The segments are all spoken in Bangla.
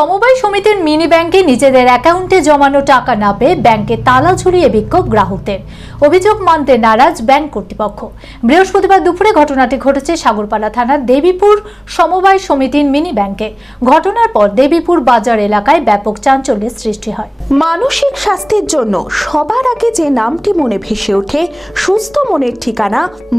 সমবায় সমিতির মিনি ব্যাংকে নিজেদের অ্যাকাউন্টে জমানো টাকা না পেয়ে ব্যাংকে তালা ঝুলিয়ে বিক্ষোভ গ্রাহকদের। অভিযোগ মানতে নারাজ ব্যাংক কর্তৃপক্ষ। বৃহস্পতিবার দুপুরে ঘটনাটি ঘটেছে সাগরপাড়া থানার দেবীপুর সমবায় সমিতির মিনি ব্যাংকে। ঘটনার পর দেবীপুর বাজার এলাকায় ব্যাপক চাঞ্চল্যের সৃষ্টি হয়। মানসিক স্বাস্থ্যের জন্য সবার আগে যে নামটি মনে ভেসে ওঠে, সুস্থ মনের ঠিকানা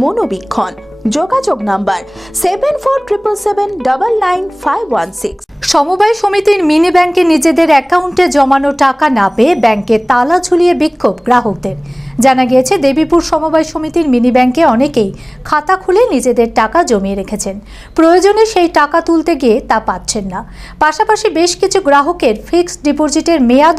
মনোবীক্ষণ। যোগাযোগ number seven four triple seven double nine five one six সমবায় সমিতির মিনি ব্যাংকে নিজেদের অ্যাকাউন্টে জমানো টাকা না পেয়ে ব্যাংকে তালা ঝুলিয়ে বিক্ষোভ গ্রাহকদের। জানা গিয়েছে, দেবীপুর সমবায় সমিতির মিনি ব্যাংকে অনেকেই খাতা খুলে নিজেদের টাকা জমিয়ে রেখেছেন। প্রয়োজনে সেই টাকা তুলতে গিয়ে তা পাচ্ছেন না। পাশাপাশি বেশ কিছু গ্রাহকের ফিক্সড ডিপোজিটের মেয়াদ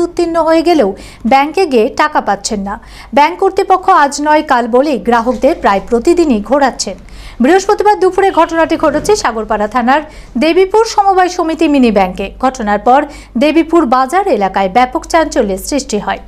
উত্তীর্ণ হয়ে গেলেও ব্যাংকে গিয়ে টাকা পাচ্ছেন না। ব্যাংক কর্তৃপক্ষ আজ নয়, কাল বলেই গ্রাহকদের প্রায় প্রতিদিনই ঘোরাচ্ছেন। বৃহস্পতিবার দুপুরে ঘটনাটি ঘটেছে সাগরপাড়া থানার দেবীপুর সমবায় সমিতি মিনি ব্যাংকে। ঘটনার পর দেবীপুর বাজার এলাকায় ব্যাপক চাঞ্চল্যের সৃষ্টি হয়।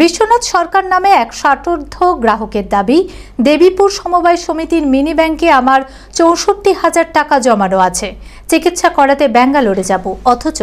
বিশ্বনাথ সরকার নামে এক ষাটোর্ধ গ্রাহকের দাবি, দেবীপুর সমবায় সমিতির মিনি ব্যাংকে আমার চৌষট্টি হাজার টাকা জমানো আছে। চিকিৎসা করাতে ব্যাঙ্গালোরে যাব, অথচ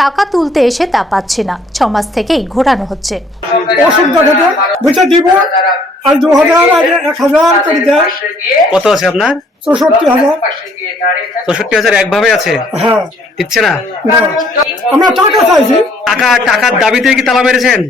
টাকা তুলতে এসে তা পাচ্ছি না। ছমাস থেকেই ঘোরানো হচ্ছে। আর দু হাজার আর এক হাজার করে দেয়। কত আছে আপনার? চৌষট্টি হাজার। চৌষট্টি হাজার একভাবে আছে? হ্যাঁ। দিচ্ছে না। আমরা টাকা চাইছি। টাকা টাকার দাবিতে কি তালা মেরেছেন?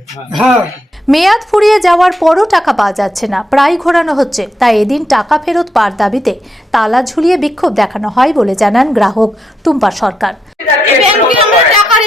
হ্যাঁ। মেয়াদ ফুরিয়ে যাওয়ার পরও টাকা পাওয়া যাচ্ছে না। প্রায় ঘোরানো হচ্ছে। তাই এদিন টাকা ফেরত পাওয়ার দাবিতে তালা ঝুলিয়ে বিক্ষোভ দেখানো হয় বলে জানান গ্রাহক টুম্পা সরকার।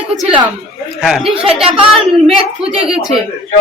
রেখেছিলাম হ্যাঁ। টাকা মেঘ ফুজে গেছে।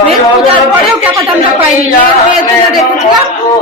মেঘ ফুজার পরেও টাকাটা আমরা পাইনি। মেয়ের মেয়ের রেখেছিলাম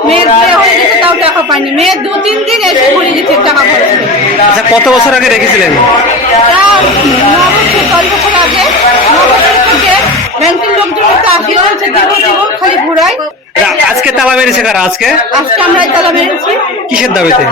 মেয়ের বিয়ে হয়ে গেছে তাও টাকা পাইনি। মেয়ের দু তিন দিন এসে ঘুরে গেছে টাকা আচ্ছা কত বছর আগে রেখেছিলেন ব্যাংকের লোকজন দিব দিব খালি ঘুরাই আজকে তালা মেরেছে কারা? আজকে? আজকে আমরা তালা মেরেছি। কিসের দাবিতে?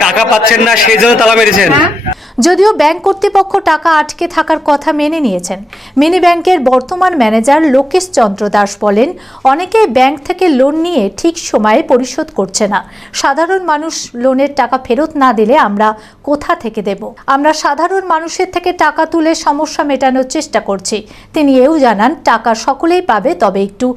টাকা পাচ্ছেন না সেই জন্য তালা মেরেছেন। হ্যাঁ? যদিও ব্যাংক কর্তৃপক্ষ টাকা আটকে থাকার কথা মেনে নিয়েছেন। মিনি ব্যাংকের বর্তমান ম্যানেজার লোকেশ চন্দ্র দাস বলেন অনেকেই ব্যাংক থেকে লোন নিয়ে ঠিক সময়ে পরিশোধ করছে না। সাধারণ মানুষ লোনের টাকা ফেরত না দিলে আমরা কোথা থেকে দেব? আমরা সাধারণ মানুষের থেকে টাকা তুলে সমস্যা মেটানোর চেষ্টা করছি। তিনি এও জানান টাকা সকলেই পাবে তবে একটু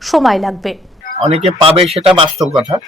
সময় লাগবে। অনেকে পাবে সেটা বাস্তব কথা।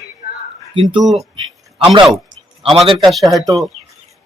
কিন্তু আমরাও, আমাদের কাছে হয়তো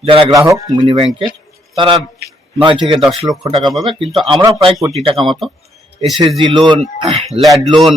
যারা গ্রাহক মিনি ব্যাংকের তারা নয় থেকে দশ লক্ষ টাকা পাবে, কিন্তু আমরাও প্রায় কোটি টাকা মতো এসএসজি লোন ল্যাড লোন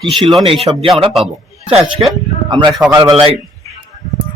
কৃষি লোন এইসব দিয়ে আমরা পাবো। আজকে আমরা সকালবেলায়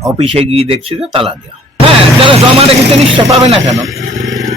অফিসে গিয়ে দেখছি যে তালা দেওয়া। হ্যাঁ যারা জমা রেখেছে নিশ্চয় পাবে না কেন?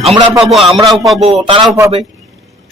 আমরা পাবো, আমরাও পাবো, তারাও পাবে।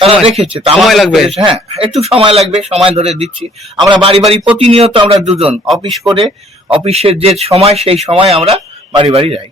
তারা রেখেছে সময় লাগবে। হ্যাঁ একটু সময় লাগবে সময় ধরে দিচ্ছি। আমরা বাড়ি বাড়ি প্রতিনিয়ত আমরা দুজন অফিস করে অফিসের যে সময় সেই সময় আমরা বাড়ি বাড়ি যাই।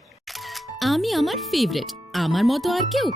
আমি আমার ফেভারিট আমার মতো আর কেউ।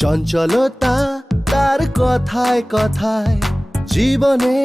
চঞ্চলতা তার কথায় কথায় জীবনে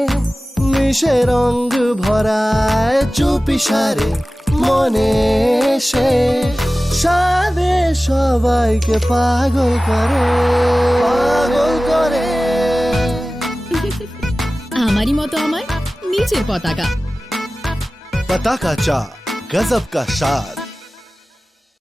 মিশে রঙ ভরায় চুপি সারে মনে সে সাদে সবাইকে পাগল করে। পাগল করে। আমারই মতো আমার নিজের পতাকা। পতাকা চা গজব কা সাথ